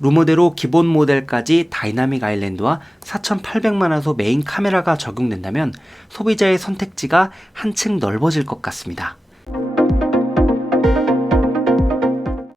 루머대로 기본 모델까지 다이나믹 아일랜드와 4,800만 화소 메인 카메라가 적용된다면 소비자의 선택지가 한층 넓어질 것 같습니다.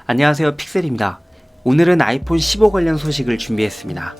안녕하세요. 픽셀입니다. 오늘은 아이폰 15 관련 소식을 준비했습니다.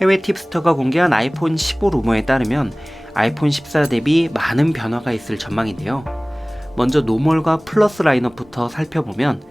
해외 팁스터가 공개한 아이폰 15 루머에 따르면 아이폰 14 대비 많은 변화가 있을 전망인데요. 먼저 노멀과 플러스 라인업부터 살펴보면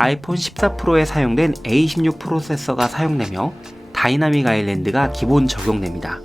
아이폰 14 프로에 사용된 A16 프로세서가 사용되며 다이나믹 아일랜드가 기본 적용됩니다.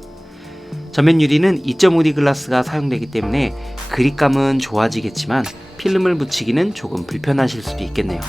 전면 유리는 2.5D 글라스가 사용되기 때문에 그립감은 좋아지겠지만 필름을 붙이기는 조금 불편하실 수도 있겠네요.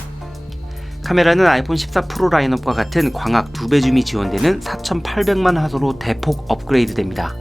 카메라는 아이폰 14 프로 라인업과 같은 광학 2배 줌이 지원되는 4800만 화소로 대폭 업그레이드 됩니다.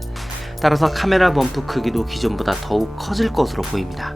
따라서 카메라 범프 크기도 기존보다 더욱 커질 것으로 보입니다.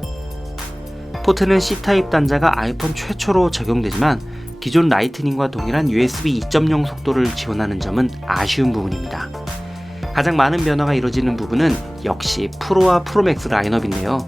포트는 C타입 단자가 아이폰 최초로 적용되지만 기존 라이트닝과 동일한 USB 2.0 속도를 지원하는 점은 아쉬운 부분입니다. 가장 많은 변화가 이루어지는 부분은 역시 프로와 프로맥스 라인업인데요.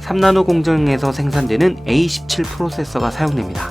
3나노 공정에서 생산되는 A17 프로세서가 사용됩니다.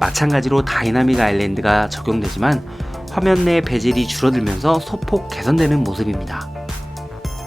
마찬가지로 다이나믹 아일랜드가 적용되지만 화면 내 베젤이 줄어들면서 소폭 개선되는 모습입니다.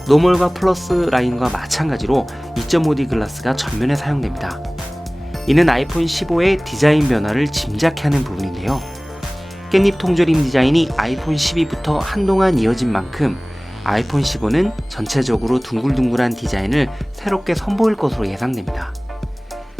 노멀과 플러스 라인과 마찬가지로 2.5D 글라스가 전면에 사용됩니다. 이는 아이폰 15의 디자인 변화를 짐작케 하는 부분인데요. 깻잎 통조림 디자인이 아이폰 12부터 한동안 이어진 만큼 아이폰 15는 전체적으로 둥글둥글한 디자인을 새롭게 선보일 것으로 예상됩니다.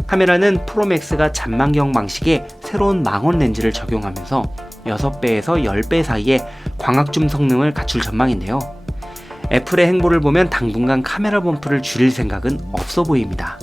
카메라는 프로맥스가 잔망경 방식의 새로운 망원 렌즈를 적용하면서 6배에서 10배 사이에 광학줌 성능을 갖출 전망인데요. 애플의 행보를 보면 당분간 카메라 범프를 줄일 생각은 없어 보입니다.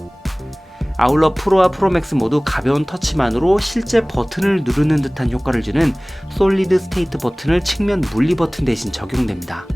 아울러 프로와 프로맥스 모두 가벼운 터치만으로 실제 버튼을 누르는 듯한 효과를 주는 솔리드 스테이트 버튼을 측면 물리 버튼 대신 적용됩니다.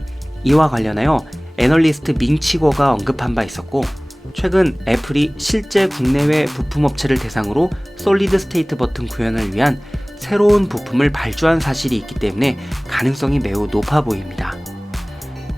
이와 관련하여 애널리스트 밍치고가 언급한 바 있었고 최근 애플이 실제 국내외 부품업체를 대상으로 솔리드 스테이트 버튼 구현을 위한 새로운 부품을 발주한 사실이 있기 때문에 가능성이 매우 높아 보입니다.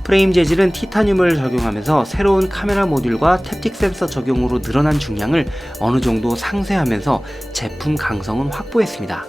프레임 재질은 티타늄을 적용하면서 새로운 카메라 모듈과 탭틱 센서 적용으로 늘어난 중량을 어느 정도 상쇄하면서 제품 강성은 확보했습니다.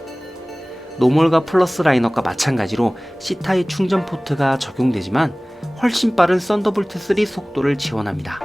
노멀과 플러스 라인업과 마찬가지로 C타입 충전 포트가 적용되지만 훨씬 빠른 썬더볼트 3 속도를 지원합니다.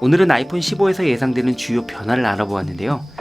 오늘은 아이폰 15에서 예상되는 주요 변화를 알아보았는데요.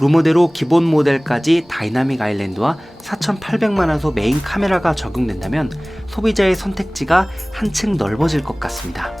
루머대로 기본 모델까지 다이나믹 아일랜드와 4,800만 화소 메인 카메라가 적용된다면 소비자의 선택지가 한층 넓어질 것 같습니다.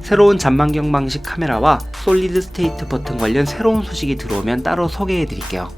새로운 잔망경 방식 카메라와 솔리드 스테이트 버튼 관련 새로운 소식이 들어오면 따로 소개해 드릴게요.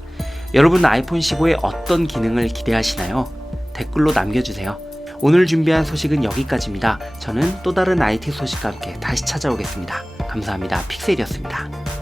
여러분 아이폰 15에 어떤 기능을 기대하시나요? 댓글로 남겨주세요. 오늘 준비한 소식은 여기까지입니다. 저는 또 다른 IT 소식과 함께 다시 찾아오겠습니다. 감사합니다. 픽셀이었습니다.